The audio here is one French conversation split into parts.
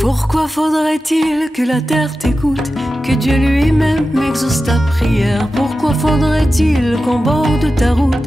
Pourquoi faudrait-il que la terre t'écoute, que Dieu lui-même exauce ta prière? Pourquoi faudrait-il qu'en bord de ta route,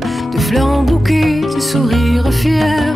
fleurs en bouquet, de sourires fiers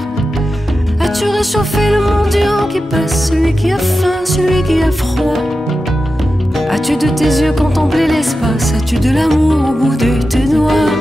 As-tu réchauffé le mendiant qui passe, celui qui a faim, celui qui a froid? As-tu de tes yeux contemplé l'espace? As-tu de l'amour au bout de tes doigts?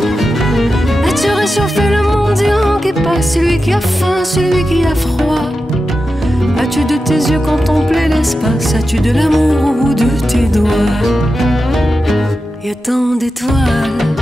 As-tu réchauffé le mendiant qui passe, celui qui a faim, celui qui a froid? As-tu de tes yeux contemplé l'espace? As-tu de l'amour au bout de tes doigts? Y a tant d'étoiles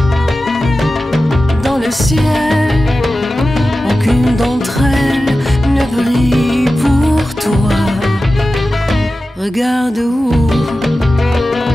le ciel, aucune d'entre elles ne brille pour toi. Regarde où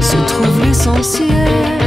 se trouve l'essentiel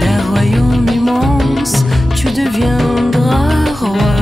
d'un royaume immense, tu deviendras roi.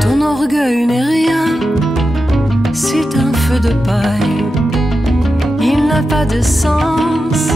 Ton orgueil n'est rien c'est un feu de paille. Il n'a pas de sens,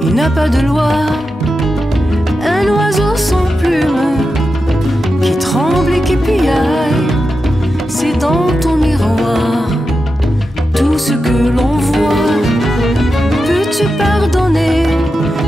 il n'a pas de loi. Qui piaille. C'est dans ton miroir tout ce que l'on voit. Peux-tu pardonner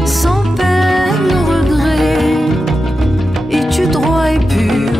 sans peine ou regret? Es-tu droit et pur?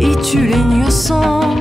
Es-tu l'innocent?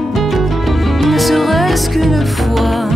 ne serait-ce qu'une fois,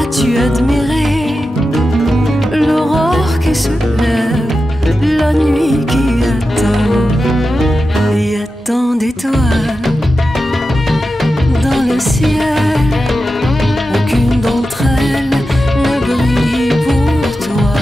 as-tu admiré l'aurore qui se lève, la nuit qui attend Tant d'étoiles dans le ciel, aucune d'entre elles ne brille pour toi.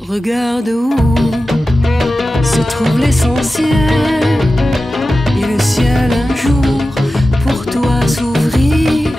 Regarde où se trouve l'essentiel et le ciel un jour pour toi s'ouvrira.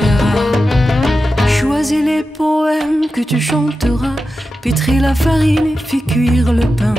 Choisis les poèmes que tu chanteras, pétris la farine et fais cuire le pain.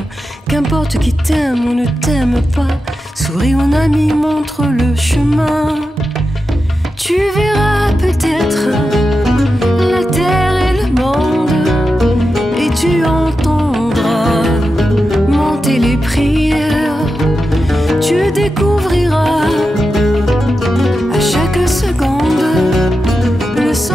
Qu'importe qui t'aime ou ne t'aime pas, souris mon ami, montre le chemin.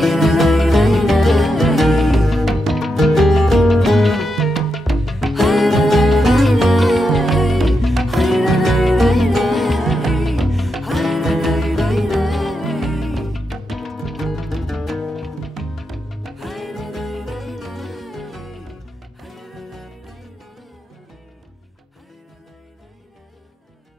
you.